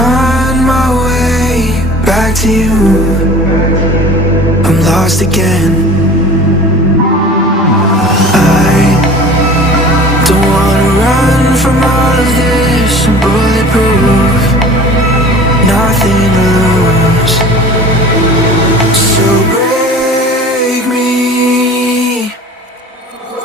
find my way back to you. I'm lost again. I don't wanna run from all of this I'm bulletproof Nothing to lose. So break me.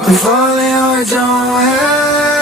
The only I don't have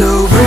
so